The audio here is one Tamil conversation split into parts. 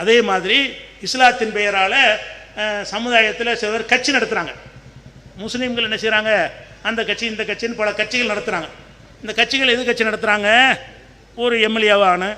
அதே மாதிரி இஸ்லாத்தின் பெயரால் சமுதாயத்தில் சிலர் கட்சி நடத்துகிறாங்க முஸ்லீம்கள் என்ன செய்கிறாங்க அந்த கட்சி இந்த கட்சின்னு பல கட்சிகள் நடத்துகிறாங்க இந்த கட்சிகள் எது கட்சி நடத்துகிறாங்க ஒரு எம்எல்ஏவாக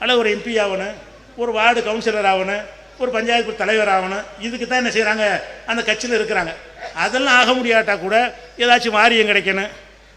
ஆகணும் ஒரு எம்பி ஆகணும் ஒரு வார்டு கவுன்சிலர் ஆகணும் ஒரு பஞ்சாயத்து தலைவர் ஆகணும் இதுக்கு தான் என்ன செய்கிறாங்க அந்த கட்சியில் இருக்கிறாங்க. அதெல்லாம் ஆக முடியாட்டால் கூட ஏதாச்சும் வாரியம் கிடைக்கணும்.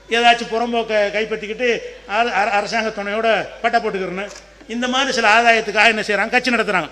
ஏதாச்சும் புறம்போக்கை கைப்பற்றிக்கிட்டு அர- அரசாங்க துணையோட பட்டா போட்டுக்கிறணும். இந்த மாதிரி சில ஆதாயத்துக்காக என்ன செய்கிறாங்க கட்சி நடத்துகிறாங்க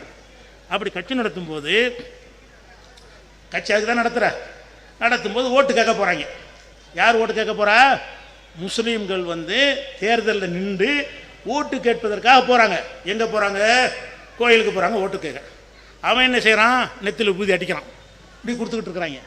அப்படி கட்சி நடத்தும் போது கட்சி அதுக்கு தான் நடத்துகிற நடத்தும்போது ஓட்டு கேட்க போகிறாங்க யார் ஓட்டு கேட்க போகிறா முஸ்லீம்கள் வந்து தேர்தலில் நின்று ஓட்டு கேட்பதற்காக போகிறாங்க எங்கே போகிறாங்க கோயிலுக்கு போகிறாங்க ஓட்டு கேட்க. அவன் என்ன செய்கிறான் நெத்தியில் ஊதி அடிக்கிறான். இப்படி கொடுத்துக்கிட்டு இருக்கிறாங்க.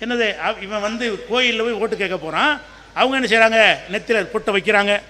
என்னது? அவ- இவன் வந்து கோயிலில் போய் ஓட்டு கேட்க போகிறான் அவங்க என்ன செய்கிறாங்க நெத்தியில் பொட்டை வைக்கிறாங்க.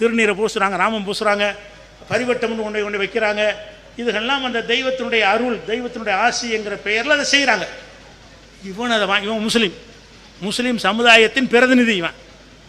திருநீரை பூசுகிறாங்க ராமம் பூசுகிறாங்க பரிவட்டம்னு கொண்டு கொண்டு வைக்கிறாங்க. இதுகெல்லாம் அந்த தெய்வத்தினுடைய அருள் தெய்வத்தினுடைய ஆசிங்கிற பெயரில் அதை செய்கிறாங்க இவன் அதை இவன் முஸ்லீம். முஸ்லீம் சமுதாயத்தின் பிரதிநிதி இவன்.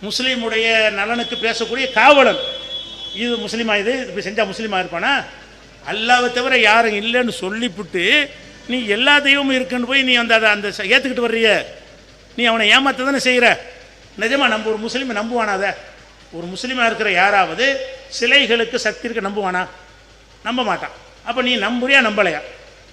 முஸ்லீமுடைய நலனுக்கு பேசக்கூடிய காவலன். இது முஸ்லீமா இது? இப்படி செஞ்சால் முஸ்லீமாக இருப்பானா? அல்லாவை தவிர யாரும் இல்லைன்னு சொல்லிவிட்டு நீ எல்லா தெய்வமும் இருக்குன்னு போய் நீ அந்த அதை அந்த ச- ஏற்றுக்கிட்டு வர்றிய. நீ அவனை ஏமாத்த தானே செய்கிற நிஜமா நம்ம ஒரு முஸ்லீமை நம்புவானா அதை? ஒரு முஸ்லீமாக இருக்கிற யாராவது சிலைகளுக்கு சக்தி இருக்க நம்புவானா? நம்ப மாட்டான். அப்போ நீ நம்புறியா? நம்பலையா?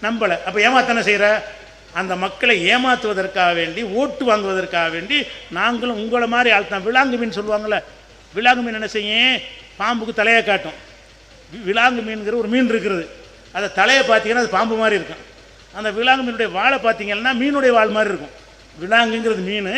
நம்பலை. அப்போ ஏமாத்தானே செய்கிற அந்த மக்களை ஏமாற்றுவதற்காக வேண்டி ஓட்டு வாங்குவதற்காக வேண்டி நாங்களும் உங்களை மாதிரி ஆள் தான். விலாங்கு மீன் சொல்லுவாங்கள்ல விலாங்கு மீன் என்ன செய்யும்? பாம்புக்கு தலையை காட்டும். விலாங்கு மீன்கிற ஒரு மீன் இருக்கிறது அதை தலையை பார்த்தீங்கன்னா அது பாம்பு மாதிரி இருக்கும். அந்த விலாங்கு மீனுடைய வாழை பார்த்தீங்கன்னா மீனுடைய வாழ் மாதிரி இருக்கும். விலாங்குங்கிறது மீன்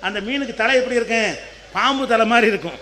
அந்த மீனுக்கு தலை எப்படி இருக்கும்? பாம்பு தலை மாதிரி இருக்கும்.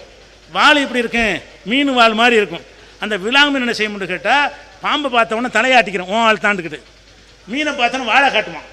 வால் இப்படி இருக்கும் மீன் வால் மாதிரி இருக்கும். அந்த விலாங்கு மீன் என்ன செய்ய கேட்டால் பாம்பை பார்த்தவொன்னே தலையாட்டிக்கிறோம். ஓ ஆள் தாண்டுக்கிட்டு மீனை பார்த்தோன்னா வாழை காட்டுவான்.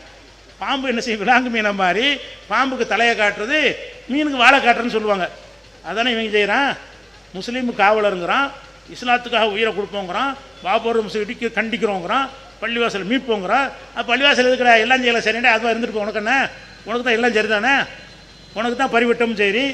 பாம்பு என்ன செய்யும்? விலாங்கு மீனை மாதிரி பாம்புக்கு தலையை காட்டுறது மீனுக்கு வாழை காட்டுறேன்னு சொல்லுவாங்க. அதானே இவங்க செய்கிறான் முஸ்லீமு காவலருங்கிறான். இஸ்லாத்துக்காக உயிரை கொடுப்போங்கிறான். பாபர் இடிக்க கண்டிக்கிறோங்கிறான். பள்ளிவாசல் மீட்போங்கிறான். அப்போ பள்ளிவாசல் இருக்கிற எல்லாம் செய்யலாம் சரிண்டா அதுவாக இருந்துட்டு உனக்கு என்ன? உனக்கு தான் எல்லாம் சரிதானே? உனக்கு தான் பரிவட்டமும் சரி.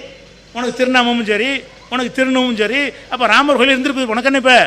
உனக்கு திருநாமமும் சரி. உனக்கு திருநமும் சரி அப்போ ராமர் கோயில் இருந்திருக்கு உனக்கு என்ன இப்போ?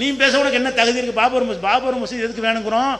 நீ பேச உனக்கு என்ன தகுதி இருக்குது பாபர் மசூத் பாபர் மசூத் எதுக்கு வேணுங்கிறோம்?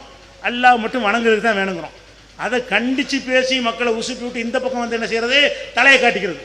அல்லாஹ் மட்டும் வணங்குறதுக்கு தான் வேணுங்கிறோம். அதை கண்டித்து பேசி மக்களை உசுப்பி விட்டு இந்த பக்கம் வந்து என்ன செய்கிறது தலையை காட்டிக்கிறது.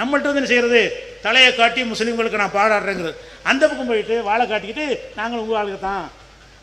நம்மள்ட்ட வந்து என்ன செய்கிறது தலையை காட்டி முஸ்லீம்களுக்கு நான் பாடாடுறேங்கிறது அந்த பக்கம் போயிட்டு வாழை காட்டிக்கிட்டு நாங்கள் உங்கள் ஆளுக்கு தான்.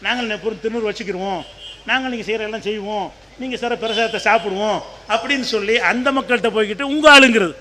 நாங்கள் பொருள் திருநூறு வச்சுக்கிடுவோம் நாங்கள் நீங்கள் செய்கிற எல்லாம் செய்வோம். நீங்கள் சிற பிரசாதத்தை சாப்பிடுவோம். அப்படின்னு சொல்லி அந்த மக்கள்கிட்ட போய்கிட்டு உங்கள் ஆளுங்கிறது.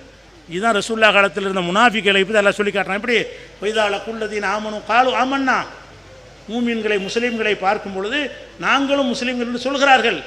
இதுதான் ரசூல்லா காலத்தில் இருந்த முனாஃபிக்களை இப்படி எல்லாம் சொல்லி காட்டுறான். எப்படி? பொய்தால குள்ளதீன் ஆமனும் காலு ஆமன்னா. மூமின்களை முஸ்லீம்களை பார்க்கும் பொழுது நாங்களும் முஸ்லீம்கள் என்று சொல்கிறார்கள்.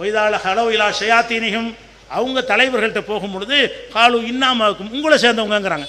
ஒய்தால ஹலோ இலா ஷயாத்தீனிகம் அவங்க தலைவர்கள்ட்ட போகும் பொழுது காலு இன்னாமாவுக்கும். உங்களை சேர்ந்தவங்கங்கிறாங்க.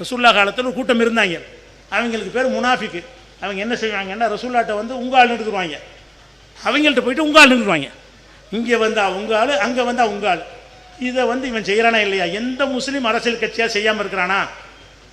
ரசூல்லா காலத்தில் ஒரு கூட்டம் இருந்தாங்க. அவங்களுக்கு பேர் முனாஃபிக்கு. அவங்க என்ன செய்வாங்கன்னா ரசூல்லாட்ட வந்து உங்கள் ஆள் எடுத்துருவாங்க அவங்கள்ட்ட போயிட்டு உங்கள் ஆள் நின்றுவாங்க இங்கே வந்தால் உங்கள் ஆள் அங்கே வந்தால் உங்கள் ஆள் இதை வந்து இவன் செய்கிறானா இல்லையா? எந்த முஸ்லீம் அரசியல் கட்சியாக செய்யாமல் இருக்கிறானா?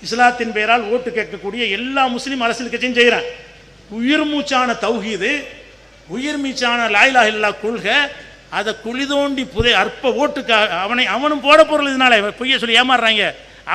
இஸ்லாத்தின் பெயரால் ஓட்டு கேட்கக்கூடிய எல்லா முஸ்லீம் அரசியல் கட்சியும் செய்கிறான் உயிர் மூச்சான தௌஹீது உயிர் மீச்சான லாயிலா இல்லா கொள்கை அதை குழி தோண்டி புதை அற்ப ஓட்டுக்கு அவனை அவனும் போட பொருள் இதனால. பொய்ய சொல்லி ஏமாறுறாங்க.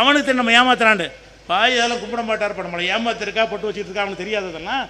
அவனுக்கு நம்ம ஏமாத்துறாண்டு பாய் அதெல்லாம் கும்பிட மாட்டார் பண்ண நம்மளை ஏமாத்திருக்கா பட்டு வச்சுட்டு இருக்கா அவனுக்கு தெரியாததெல்லாம்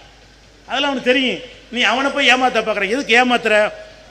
அதெல்லாம். அவனுக்கு தெரியும். நீ அவனை போய் ஏமாத்த பார்க்குற. எதுக்கு ஏமாத்துற?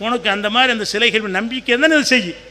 உனக்கு அந்த மாதிரி அந்த சிலைகள் நம்பிக்கை தானே இது செய்யும்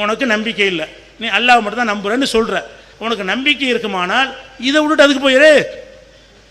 உனக்கு நம்பிக்கை இல்லை. நீ அல்லாஹ் மட்டும் தான் நம்புறேன்னு சொல்கிற உனக்கு நம்பிக்கை இருக்குமானால் இதை விட்டுட்டு அதுக்கு போயிரு.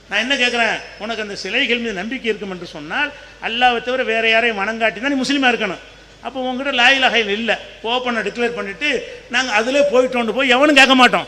நான் என்ன கேட்குறேன் உனக்கு அந்த சிலைகள் மீது நம்பிக்கை இருக்கும் என்று சொன்னால் அல்லாவை தவிர வேறு யாரையும் மனங்காட்டி தான் நீ முஸ்லீமாக இருக்கணும். அப்போ உங்ககிட்ட லாயில் அகைல் இல்லை ஓப்பனை டிக்ளேர் பண்ணிவிட்டு நாங்கள் அதிலே போயிட்டோண்டு போய் எவனும் கேட்க மாட்டோம்.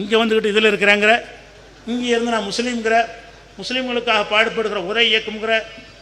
இங்கே வந்துக்கிட்டு இதில் இருக்கிறேங்கிற இங்கே இருந்து நான் முஸ்லீம்ங்கிற முஸ்லீம்களுக்காக பாடுபடுகிற உரை இயக்கம்ங்கிற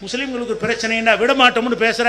முஸ்லீம்களுக்கு பிரச்சனைன்னா விட மாட்டோம்னு பேசுகிற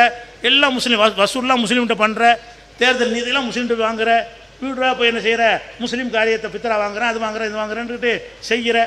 எல்லாம் முஸ்லீம் வசூல்லாம் முஸ்லீம்கிட்ட பண்ணுற தேர்தல் நீதியெல்லாம் முஸ்லீம்கிட்ட வாங்குற வீடுரா போய் என்ன செய்கிற முஸ்லீம் காரியத்தை பித்தரா வாங்குறேன் அது வாங்குறேன் இது வாங்குறேன்ட்டு செய்கிற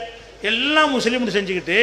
எல்லாம் முஸ்லீம்னு செஞ்சுக்கிட்டு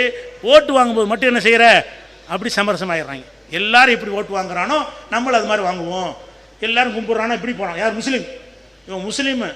ஓட்டு வாங்கும்போது மட்டும் என்ன செய்கிற அப்படி சமரசமாயிடுறாங்க. எல்லாரும் இப்படி ஓட்டு வாங்குறானோ நம்மளும் அது மாதிரி வாங்குவோம். எல்லாரும் கும்பிட்றானோ இப்படி போகிறான் யார்? முஸ்லீம். இவன் முஸ்லீமு.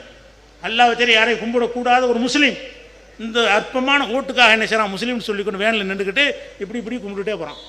அல்லாஹ் தெரியும் யாரையும் கும்பிடக்கூடாத ஒரு முஸ்லீம். இந்த அற்பமான ஓட்டுக்காக என்ன செய்கிறான் முஸ்லீம்னு சொல்லிக்கொண்டு வேனில் நின்றுக்கிட்டு இப்படி இப்படி கும்பிட்டுட்டே போகிறான்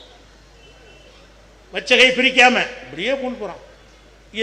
வச்ச கை பிரிக்காம இப்படியே கொண்டு போகிறான்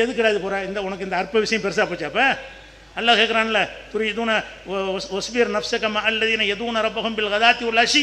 எதுக்குடா இது போகிற இந்த உனக்கு இந்த அற்ப விஷயம் பெருசாக போச்சு அப்போ? அல்லாஹ் கேட்குறான்ல துரி இதுன ஒஸ்பீர் நப்சகம் அல்லதீன எதுவும் ரப்பகம் பில் கதாத்தி உள்ள அசி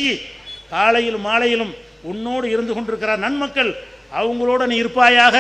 காலையிலும் மாலையிலும் உன்னோடு இருந்து கொண்டிருக்கிறார் நன்மக்கள் அவங்களோட நீ இருப்பாயாக.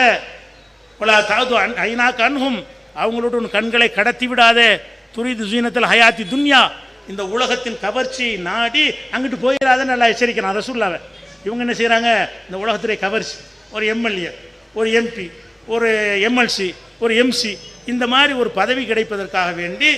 வலா தாது ஐநா கண்ஹும் அவங்களோட உன் கண்களை கடத்தி விடாதே. துரிது ஜீனத்தில் ஹயாத்தி துன்யா. இந்த உலகத்தின் கவர்ச்சியை நாடி அங்கிட்டு போயிடாத நல்லா எச்சரிக்கிறான். ரசூல்லாவை இவங்க என்ன செய்கிறாங்க இந்த உலகத்திலே கவர்ச்சி. ஒரு எம்எல்ஏ ஒரு எம்பி ஒரு எம்எல்சி ஒரு எம்சி இந்த மாதிரி ஒரு பதவி கிடைப்பதற்காக வேண்டி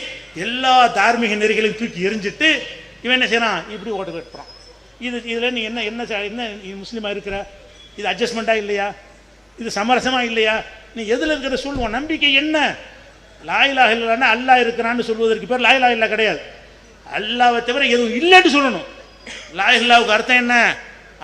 எல்லா தார்மீக நெறிகளையும் தூக்கி எரிஞ்சிட்டு இவன் என்ன செய்யறான்? இப்படி ஓட்டு கட்டுறான். இது இதில் நீ என்ன என்ன என்ன நீ முஸ்லீமாக இருக்கிற? இது அட்ஜஸ்ட்மெண்ட்டாக இல்லையா? இது சமரசமாக இல்லையா? நீ எதில் இருக்கிற சொல்லுவோம் நம்பிக்கை என்ன? லாயிலாக இல்லைன்னா அல்லாஹ் இருக்கிறான்னு சொல்வதற்கு பேர் லாயிலா இல்லை கிடையாது. அல்லாவை தவிர எதுவும் இல்லைன்னு சொல்லணும். லாயில்லாவுக்கு அர்த்தம் என்ன?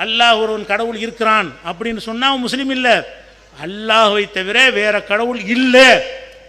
அல்லாஹ் ஒருவன் கடவுள் இருக்கிறான் அப்படின்னு சொன்னால் முஸ்லீம் இல்லை. அல்லாஹுவை தவிர வேற கடவுள் இல்லை.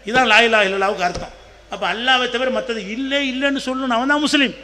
இதான் லாயிலா இல்லாவுக்கு அர்த்தம். அப்போ அல்லாவை தவிர மற்றது இல்லை இல்லைன்னு சொல்லணும் அவன் தான் முஸ்லீம்.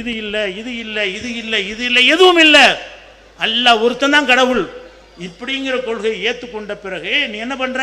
இது இல்லை இது இல்லை இது இல்லை இது இல்லை எதுவும் இல்லை. அல்லாஹ் ஒருத்தன் தான் கடவுள். இப்படிங்கிற கொள்கையை ஏற்றுக்கொண்ட பிறகு நீ என்ன பண்ணுற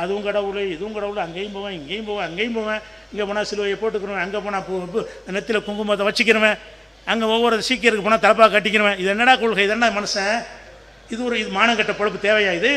அதுவும் கடவுள் இதுவும் கடவுள் அங்கேயும் போவேன் இங்கேயும் போவேன் அங்கேயும் போவேன். இங்கே போனால் சிலுவையை போட்டுக்கிறவன் அங்கே போனால் நெத்தில் குங்குமத்தை வச்சுக்கிறவன். அங்கே ஒவ்வொரு சீக்கியருக்கு போனால் தலப்பாக கட்டிக்கிறவன். இது என்னடா கொள்கை? இது என்ன மனுஷன்? இது ஒரு இது மானங்கட்ட பொழப்பு தேவையா இது?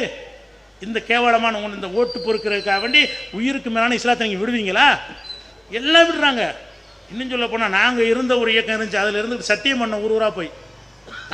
இந்த கேவலமான ஒன்று இந்த ஓட்டு பொறுக்கிறதுக்காக வேண்டி உயிருக்கு மேலான இஸ்லாத்தை நீங்கள் விடுவீங்களா? எல்லாம் விடுறாங்க. இன்னும் சொல்ல போனால் நாங்கள் இருந்த ஒரு இயக்கம் இருந்துச்சு. அதில் இருந்து சத்தியம் பண்ண ஊர் ஊராக போய்.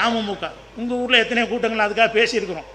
அமமுக உங்கள் ஊரில் எத்தனையோ கூட்டங்கள் அதுக்காக பேசியிருக்கிறோம்.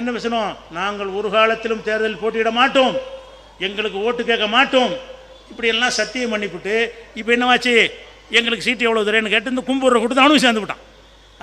என்ன பேசணும் நாங்கள் ஒரு காலத்திலும் தேர்தல் போட்டியிட மாட்டோம். எங்களுக்கு ஓட்டு கேட்க மாட்டோம். இப்படியெல்லாம் சத்தியம் பண்ணிவிட்டு இப்போ என்னவாச்சு? எங்களுக்கு சீட்டு எவ்வளோ தரேன்னு கேட்டு இந்த கும்பூரை கொடுத்து அவனும் சேர்ந்து விட்டான்.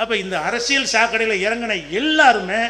அப்போ இந்த அரசியல் சாக்கடையில் இறங்கின எல்லாருமே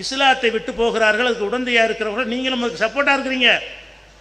இஸ்லாத்தை விட்டு போகிறார்கள் அதுக்கு உடந்தையாக இருக்கிறவர்கள் நீங்களும் அதுக்கு சப்போர்ட்டாக இருக்கிறீங்க.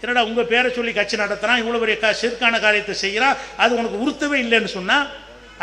என்னடா உங்கள் பேரை சொல்லி கட்சி நடத்துகிறான் இவ்வளோ பெரிய கா சிற்கான காரியத்தை செய்கிறான் அது உனக்கு உறுத்தவே இல்லைன்னு சொன்னால்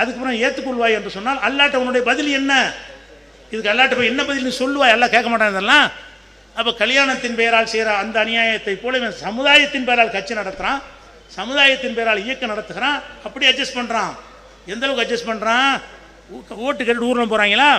அதுக்கப்புறம் ஏற்றுக்கொள்வாய் என்று சொன்னால் அல்லாட்ட உன்னுடைய பதில் என்ன? இதுக்கு அல்லாட்ட போய் என்ன பதில்னு சொல்லுவாய் எல்லாம் கேட்க மாட்டான் இதெல்லாம். அப்போ கல்யாணத்தின் பெயரால் செய்கிற அந்த அநியாயத்தை போல இவன் சமுதாயத்தின் பெயரால் கட்சி நடத்துகிறான் சமுதாயத்தின் பெயரால் இயக்கம் நடத்துகிறான் அப்படி அட்ஜஸ்ட் பண்ணுறான் எந்தளவுக்கு அட்ஜஸ்ட் பண்ணுறான் ஓட்டு கேட்டு ஊரில் போகிறாங்களா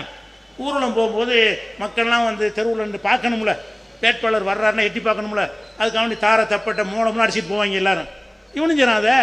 ஊர்வலம் போகும்போது மக்கள்லாம் வந்து தெருவில் இருந்து பார்க்கணும்ல. வேட்பாளர் வர்றாருன்னா எட்டி பார்க்கணும்ல. அதுக்காக அவனி தார தப்பட்ட மூலம்லாம் அடிச்சிட்டு போவாங்க எல்லாரும். இவனும் செய்யறான் அதை.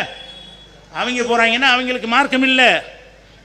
அவங்க போகிறாங்கன்னா அவங்களுக்கு மார்க்கம் இல்லை.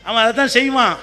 அவன் அதை தான் செய்வான்.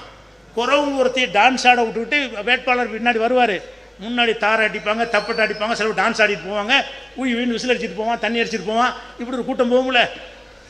குறவு ஒருத்தி டான்ஸ் ஆட விட்டுவிட்டு வேட்பாளர் பின்னாடி வருவார். முன்னாடி தாரை அடிப்பாங்க தப்பட்டை அடிப்பாங்க சிலவு டான்ஸ் ஆடிட்டு போவாங்க. உய் வீண் விசில் அடிச்சிட்டு போவான் தண்ணி அடிச்சிட்டு போவான். இப்படி ஒரு கூட்டம் போகும்ல.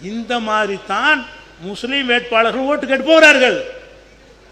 இந்த மாதிரி தான் முஸ்லீம் வேட்பாளர்கள் ஓட்டு கேட்டு போகிறார்கள்.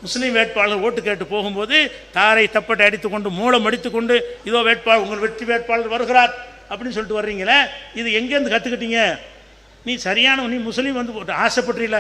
முஸ்லீம் வேட்பாளர் ஓட்டு கேட்டு போகும்போது தாரை தப்பட்டை அடித்துக்கொண்டு மூலம் அடித்துக்கொண்டு இதோ வேட்பாளர் உங்கள் வெற்றி வேட்பாளர் வருகிறார் அப்படின்னு சொல்லிட்டு வர்றீங்களே இது எங்கேருந்து கற்றுக்கிட்டீங்க நீ சரியான நீ முஸ்லீம் வந்து போட்டு ஆசைப்படுறீல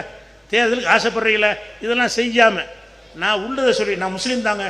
தேர்தலுக்கு ஆசைப்படுறீல இதெல்லாம் செய்யாமல் நான் உள்ளதை சொல்லி நான் முஸ்லீம் தாங்க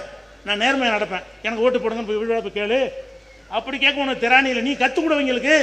நான் நேர்மையாக நடப்பேன். எனக்கு ஓட்டு போடுங்கன்னு போய் கேளு. அப்படி கேட்க உனக்கு திராணியில் நீ கற்றுக்கொடுவீங்களுக்கு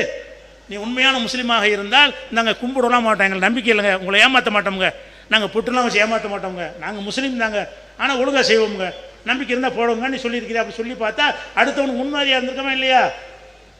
நீ உண்மையான முஸ்லீமாக இருந்தால் நாங்கள் கும்பிடலாம் மாட்டோம் எங்களை நம்பிக்கை இல்லைங்க. உங்களை ஏமாற்ற மாட்டோங்க நாங்கள் புட்டுலாம் வச்சு ஏமாற்ற மாட்டோங்க நாங்கள் முஸ்லீம் தாங்க. ஆனால் ஒழுங்காக செய்வோங்க நம்பிக்கை இருந்தால் போடுவோங்கன்னு நீ அப்படி சொல்லி பார்த்தா அடுத்தவனுக்கு முன்மாதிரியாக இருந்திருக்கமா இல்லையா?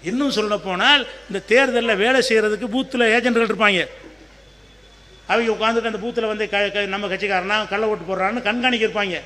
இன்னும் சொல்ல போனால் இந்த தேர்தலில் வேலை செய்கிறதுக்கு பூத்தில் ஏஜென்ட்கள் இருப்பாங்க. அவங்க உட்காந்துட்டு அந்த பூத்தில் வந்து க க- நம்ம கட்சிக்காரனா கள்ள ஓட்டு போடுறான்னு கண்காணிக்க இருப்பாங்க.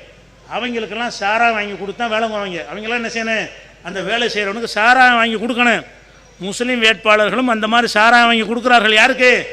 அவங்களுக்கெல்லாம் சாரா வாங்கி கொடுத்தா வேலை வாங்க அவங்களாம் என்ன செய்யணும்? அந்த வேலை செய்கிறவனுக்கு சாரா வாங்கி கொடுக்கணும். முஸ்லீம் வேட்பாளர்களும் அந்த மாதிரி சாரா வாங்கி கொடுக்குறார்கள். யாருக்கு?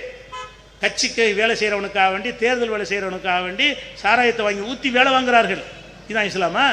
கட்சிக்கு வேலை செய்கிறவனுக்காக வேண்டி தேர்தல் வேலை செய்கிறவனுக்காக வேண்டி சாராயத்தை வாங்கி ஊற்றி வேலை வாங்குறார்கள். இதுதான் இஸ்லாமா?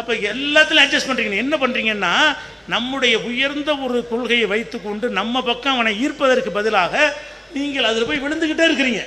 அப்போ எல்லாத்துலையும் அட்ஜஸ்ட் பண்ணுறீங்க என்ன பண்ணுறீங்கன்னா நம்முடைய உயர்ந்த ஒரு கொள்கையை வைத்துக்கொண்டு நம்ம பக்கம் அவனை ஈர்ப்பதற்கு பதிலாக நீங்கள் அதில் போய் விழுந்துக்கிட்டே இருக்கிறீங்க.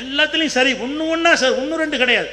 எல்லாத்துலேயும் சரி ஒன்று ஒன்றா சார் ஒன்று ரெண்டு கிடையாது.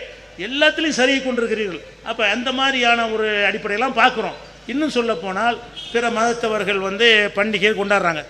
எல்லாத்துலேயும் சரி கொண்டிருக்கிறீர்கள். அப்போ அந்த மாதிரியான ஒரு அடிப்படையெல்லாம் பார்க்குறோம். இன்னும் சொல்ல போனால் பிற மதத்தவர்கள் வந்து பண்டிகையை கொண்டாடுறாங்க.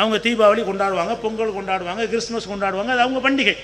அவங்க தீபாவளி கொண்டாடுவாங்க பொங்கல் கொண்டாடுவாங்க கிறிஸ்மஸ் கொண்டாடுவாங்க அது அவங்க பண்டிகை.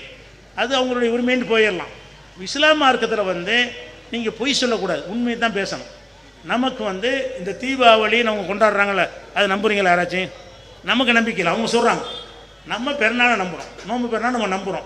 அது அவங்களுடைய உரிமைன்னு போயிடலாம். இஸ்லாம் மார்க்கத்தில் வந்து நீங்கள் பொய் சொல்லக்கூடாது உண்மையை தான் பேசணும். நமக்கு வந்து இந்த தீபாவளி நம்ம கொண்டாடுறாங்களே அதை நம்புறீங்களா யாராச்சும்? நமக்கு நம்பிக்கை இல்லை அவங்க சொல்கிறாங்க நம்ம பெருநாளை நம்புகிறோம் நோம்பு பெருநாள் நம்ம நம்புகிறோம்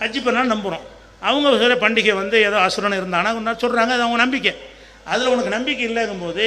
ஹஜ்ஜி பெருநாள் நம்புகிறோம் அவங்க சில பண்டிகை வந்து ஏதோ அசுரன் இருந்தாங்கன்னா சொல்கிறாங்க அது அவங்க நம்பிக்கை. அதில் உனக்கு நம்பிக்கை இல்லைங்கும்போது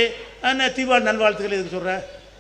என்ன தீபாவளி நல்வாழ்த்துக்கள் எதுக்கு சொல்கிற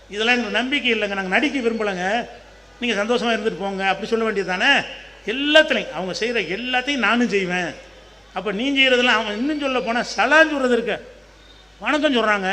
இதெல்லாம் எங்களுக்கு நம்பிக்கை இல்லைங்க. நாங்கள் நடிக்க விரும்பலைங்க. நீங்கள் சந்தோஷமாக இருந்துட்டு போங்க. அப்படி சொல்ல வேண்டியது தானே எல்லாத்துலேயும் அவங்க செய்கிற எல்லாத்தையும் நானும் செய்வேன். அப்போ நீ செய்கிறதெல்லாம் அவன் இன்னும் சொல்ல போனால் சலான் சொல்கிறது இருக்க. வணக்கம் சொல்கிறாங்க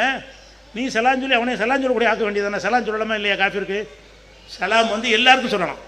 நீ சலான் சொல்லி அவனே சலான் சொல்லக்கூடிய ஆக்க வேண்டியதானே சலான் சொல்லலாமா இல்லையா? காஃபிருக்கு சலாம் வந்து எல்லாருக்கும் சொல்லலாம்.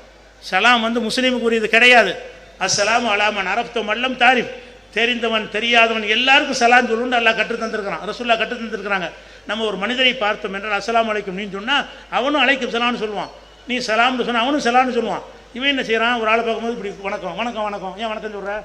சலாம் வந்து முஸ்லீமுக்கு உரியது கிடையாது. அஸ்ஸலாமு அலாமன் அரப்தம் அல்லம் தாரிஃப். தெரிந்தவன் தெரியாதவன் எல்லாருக்கும் சலான் சொல்லுன்னு எல்லாம் கற்று தந்திருக்கிறான் ரசுல்லா கற்று தந்திருக்கிறாங்க நம்ம ஒரு மனிதரை பார்த்தோம் என்றால் அஸ்ஸலாமு அலைக்கும் நீ சொன்னால் அவனும் அழைக்கும் சலான்னு சொல்லுவான். நீ சலாம்னு சொன்னால் அவனும் சலான்னு சொல்லுவான். இவன் என்ன செய்கிறான் ஒரு ஆளை பார்க்கும்போது இப்படி வணக்கம் வணக்கம் வணக்கம். ஏன் வணக்கம் சொல்கிற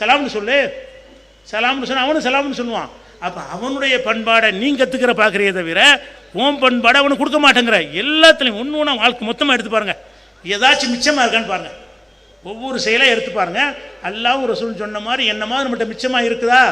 சலாம்னு சொல்லு. சலாம்னு சொன்னால் அவனும் சலாம்னு சொல்லுவான். அப்போ அவனுடைய பண்பாடை நீ கற்றுக்கிற பார்க்குறிய தவிர ஓம் பண்பாடை அவனுக்கு கொடுக்க மாட்டேங்கிற. எல்லாத்துலேயும் ஒன்று ஒன்றா வாழ்க்கை மொத்தமாக எடுத்து பாருங்கள் ஏதாச்சும் மிச்சமாக இருக்கான்னு பாருங்கள் ஒவ்வொரு செயலாக எடுத்து பாருங்க. ஒரு ரசூல் சொன்ன மாதிரி என்ன மாதிரி நம்மகிட்ட மிச்சமாக இருக்குதா?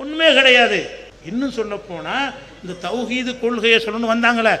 ஒன்றுமே கிடையாது. இன்னும் சொல்ல போனால் இந்த தௌஹீது கொள்கையை சொல்லணும்னு வந்தாங்களே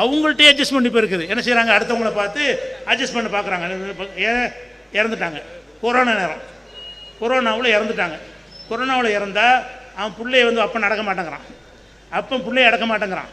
அவங்கள்ட்டே அட்ஜஸ்ட்மெண்ட் இப்போ இருக்குது என்ன செய்கிறாங்க அடுத்தவங்கள பார்த்து அட்ஜஸ்ட் பண்ண பார்க்குறாங்க. இறந்துட்டாங்க. கொரோனா நேரம். கொரோனாவில் இறந்துட்டாங்க. கொரோனாவில் இறந்தால் அவன் பிள்ளைய வந்து அப்பன் அடக்க மாட்டேங்கிறான். அப்பன் பிள்ளைய அடக்க மாட்டேங்கிறான்.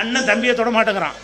அண்ணன் தம்பியை தொட மாட்டேங்கிறான்.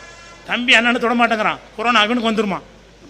தம்பி அண்ணனை தொட மாட்டேங்கிறான். கொரோனா அவனுக்கு வந்துருமா?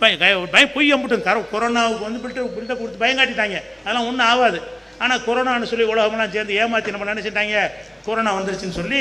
பயம் பொய் அம்பிட்டு கர கொரோனாவுக்கு வந்து பில்ட்டு பில்ட்டை கொடுத்து பயம் காட்டிட்டாங்க அதெல்லாம் ஒன்றும் ஆகாது. ஆனால் கொரோனான்னு சொல்லி உலகம்லாம் சேர்ந்து ஏமாற்றி நம்ம நினச்சிட்டாங்க கொரோனா வந்துருச்சுன்னு சொல்லி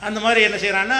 அந்த மாதிரி என்ன செய்கிறான்னா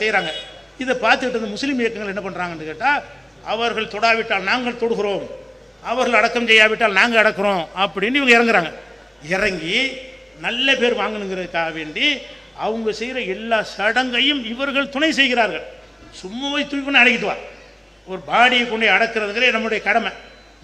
செய்கிறாங்க இதை பார்த்துக்கிட்டு இருந்த முஸ்லீம் இயக்கங்கள் என்ன பண்ணுறாங்கன்னு கேட்டால் அவர்கள் தொடாவிட்டால் நாங்கள் தொடுகிறோம். அவர்கள் அடக்கம் செய்யாவிட்டால் நாங்கள் அடக்கிறோம் அப்படின்னு இவங்க இறங்குறாங்க. இறங்கி நல்ல பேர் வாங்கணுங்கிறதுக்காக வேண்டி அவங்க செய்கிற எல்லா சடங்கையும் இவர்கள் துணை செய்கிறார்கள். சும்மாவை தூக்கி கொண்டு அடக்கிட்டு வா. ஒரு பாடியை கொண்டு போய் அடக்கிறதுங்கிறே நம்முடைய கடமை.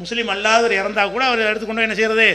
முஸ்லீம் அல்லாதவர் இறந்தா கூட அவர் எடுத்து கொண்டு என்ன செய்கிறது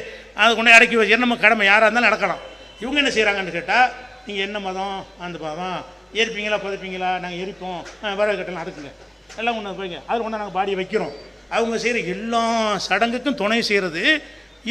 அதை கொண்டு அடக்கி வச்சு நம்ம கடமை யாராக இருந்தாலும் நடக்கணும் இவங்க என்ன செய்கிறாங்கன்னு கேட்டால் நீங்கள் என்ன மதம்? அந்த மதம் எரிப்பீங்களா புதைப்பீங்களா? நாங்கள் எரிப்போம். வரவு கட்டலாம் அதுக்குங்க எல்லாம் கொண்டு போய்ங்க. அதில் கொண்டு நாங்கள் பாடியை வைக்கிறோம். அவங்க செய்கிற எல்லா சடங்குக்கும் துணை செய்கிறது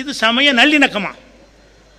இது சமய நல்லிணக்கமாக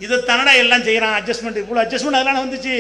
இதை தானடா எல்லாம் செய்கிறான் அட்ஜஸ்ட்மெண்ட் இவ்வளோ அட்ஜஸ்ட்மெண்ட் அதெல்லாம் வந்துச்சு?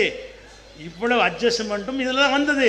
இவ்வளவு அட்ஜஸ்ட்மெண்ட்டும் இதில் தான் வந்தது.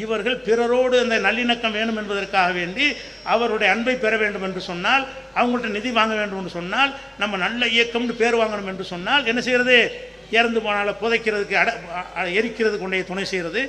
இவர்கள் பிறரோடு அந்த நல்லிணக்கம் வேணும் என்பதற்காக வேண்டி அவருடைய அன்பை பெற வேண்டும் என்று சொன்னால் அவங்கள்ட்ட நிதி வாங்க வேண்டும் என்று சொன்னால் நம்ம நல்ல இயக்கம்னு பேர் வாங்கணும் என்று சொன்னால் என்ன செய்கிறது இறந்து போனால புதைக்கிறதுக்கு அட எரிக்கிறது கொண்டே துணை செய்கிறது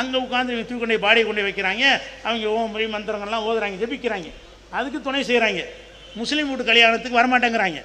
அங்கே உட்காந்து தூக்கி கொண்டே பாடியை கொண்டே வைக்கிறாங்க. அவங்க ஓம் முறை மந்திரங்கள்லாம் ஓதுறாங்க ஜெபிக்கிறாங்க. அதுக்கு துணை செய்கிறாங்க முஸ்லீம் வீட்டு கல்யாணத்துக்கு வரமாட்டேங்கிறாங்க.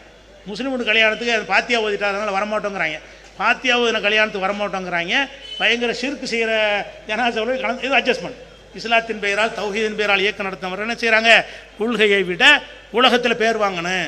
முஸ்லீம் வீட்டு கல்யாணத்துக்கு அது பாத்தியா ஓதிட்டா அதனால் வரமாட்டோங்கிறாங்க. பாத்தியா ஓதின கல்யாணத்துக்கு வரமாட்டோங்கிறாங்க. பயங்கர சிறுக்கு செய்கிற ஜனாசாவில் கலந்து இது அட்ஜஸ்ட்மெண்ட் இஸ்லாத்தின் பெயரால் தௌஹீதின் பெயரால் இயக்கம் நடத்தவர் என்ன செய்கிறாங்க? கொள்கையை விட உலகத்தில் பேர் வாங்கணும்.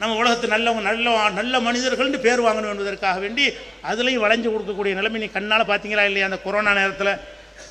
நம்ம உலகத்து நல்லவங்க நல்ல நல்ல மனிதர்கள்னு பேர் வாங்கணும் என்பதற்காக வேண்டி அதுலேயும் வளைஞ்சு கொடுக்கக்கூடிய நிலைமை நீ கண்ணால் பார்த்தீங்களா இல்லையா? அந்த கொரோனா நேரத்தில்.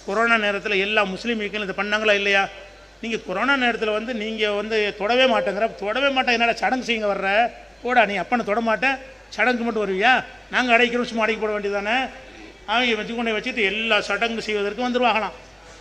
கொரோனா நேரத்தில் எல்லா முஸ்லீம் இயக்கம் இதை பண்ணாங்களா இல்லையா? நீங்கள் கொரோனா நேரத்தில் வந்து நீங்கள் வந்து தொடவே மாட்டேங்கிற தொடவே மாட்டேன் என்னடா சடங்கு செய்யுங்க வர்ற? போடா நீ அப்பனை தொட மாட்டேன் சடங்கு மட்டும் வருவியா? நாங்கள் அடைக்கிறோம் சும்மா அடைக்க போட வேண்டியதானே அவங்க வச்சு கொண்டே வச்சுட்டு எல்லா சடங்கு செய்வதற்கு வந்துருவாங்களாம்.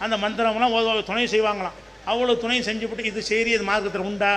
அந்த மந்திரம்லாம் துணை செய்வாங்களாம். அவ்வளோ துணை செஞ்சுவிட்டு இது சரி இது மார்க்கத்தில் உண்டா?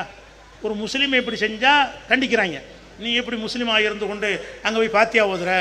ஒரு முஸ்லீம் இப்படி செஞ்சால் கண்டிக்கிறாங்க. நீ எப்படி முஸ்லீமாக இருந்து கொண்டு அங்கே போய் பாத்தியா ஓதுற?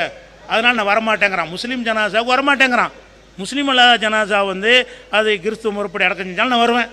அதனால் நான் வரமாட்டேங்கிறான். முஸ்லீம் ஜனாசாவுக்கு வரமாட்டேங்கிறான். முஸ்லீம் அல்லாத ஜனாசா வந்து அது கிறிஸ்துவ முறைப்படி அடக்கம் செஞ்சாலும் நான் வருவேன்.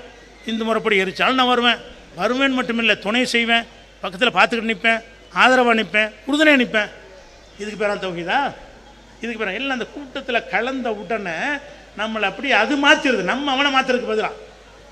இந்து முறைப்படி எரிச்சாலும் நான் வருவேன். வருவேன் மட்டுமில்லை துணை செய்வேன். பக்கத்தில் பார்த்துக்கிட்டு நிற்பேன் ஆதரவாக நிற்பேன் உறுதுணையாக நிற்பேன் இதுக்கு பேரா தௌஹீதா? இதுக்கு பேரா இல்லை அந்த கூட்டத்தில் கலந்த உடனே நம்மளை அப்படி அது மாற்றிடுது நம்ம அவனை மாற்றுறதுக்கு பதிலாக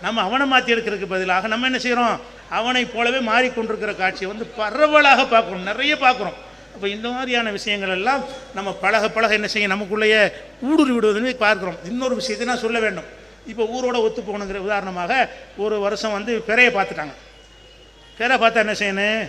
நம்ம அவனை மாற்றி எடுக்கிறதுக்கு பதிலாக நம்ம என்ன செய்கிறோம் அவனை போலவே மாறிக்கொண்டிருக்கிற காட்சியை வந்து பரவலாக பார்க்குறோம் நிறைய பார்க்குறோம் அப்போ இந்த மாதிரியான விஷயங்கள் எல்லாம் நம்ம பழக பழக என்ன செய்யும் நமக்குள்ளேயே ஊடுருவி விடுவதுன்னு பார்க்குறோம். இன்னொரு விஷயத்தை நான் சொல்ல வேண்டும். இப்போ ஊரோட ஒத்து போகணுங்கிற உதாரணமாக ஒரு வருஷம் வந்து பிறையை பார்த்துட்டாங்க. பிறை பார்த்தா என்ன செய்யணும்?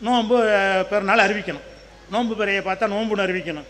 நோன்பு பிறநாள் அறிவிக்கணும். நோன்பு பிறையை பார்த்தா நோன்புன்னு அறிவிக்கணும்.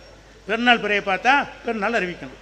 பெருநாள் பிறையை பார்த்தா பெருநாள் அறிவிக்கணும்.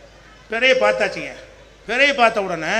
பிறையை பார்த்தாச்சுங்க. பிறையை பார்த்த உடனே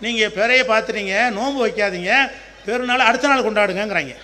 நீங்கள் பிறையை பார்த்துட்டீங்க நோன்பு வைக்காதீங்க பெருநாள் அடுத்த நாள் கொண்டாடுங்கிறாங்க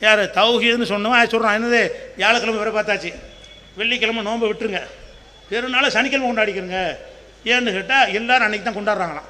யார்? தௌஹீதுன்னு சொன்னவன் அது சொல்கிறான் என்னது? வியாழக்கிழமை பிறை பார்த்தாச்சு. வெள்ளிக்கிழமை நோன்பு விட்டுருங்க. பெருநாளை சனிக்கிழமை கொண்டாடிக்கிறங்க. ஏன்னு கேட்டால் எல்லோரும் அன்றைக்கி தான் கொண்டாடுறாங்களாம்.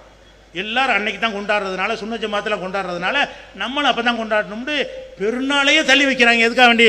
எல்லாரும் அன்னைக்கு தான் கொண்டாடுறதுனால சுண்ண ஜமாத்தில் கொண்டாடுறதுனால நம்மளும் அப்போ தான் கொண்டாடணும்னு பெருநாளையே தள்ளி வைக்கிறாங்க. எதுக்காக வேண்டி?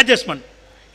அட்ஜஸ்ட்மெண்ட்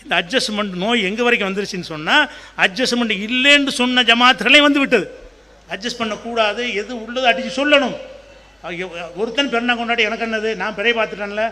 இந்த அட்ஜஸ்ட்மெண்ட் நோய் எங்கே வரைக்கும் வந்துருச்சுன்னு சொன்னால் அட்ஜஸ்ட்மெண்ட் இல்லைன்னு சொன்ன ஜமாத்திரலே வந்து விட்டது. அட்ஜஸ்ட் பண்ணக்கூடாது எது உள்ளது அடித்து சொல்லணும். ஒருத்தன் பெருநா கொண்டாடி எனக்கு என்னது? நான் பிறைய பார்த்துட்டேன்ல.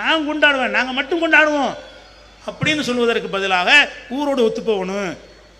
நான் கொண்டாடுவேன் நாங்கள் மட்டும் கொண்டாடுவோம். அப்படின்னு சொல்வதற்கு பதிலாக ஊரோடு ஒத்து போகணும்.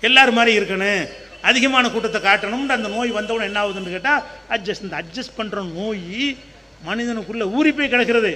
எல்லோரும் மாதிரி இருக்கணும். அதிகமான கூட்டத்தை காட்டணும்னு அந்த நோய் வந்தவன என்ன ஆகுதுன்னு கேட்டால் அட்ஜஸ்ட் இந்த அட்ஜஸ்ட் பண்ணுற நோய் மனிதனுக்குள்ளே ஊறி போய் கிடக்கிறது.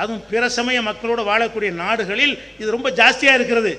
அதுவும் பிற சமய மக்களோடு வாழக்கூடிய நாடுகளில் இது ரொம்ப ஜாஸ்தியாக இருக்கிறது.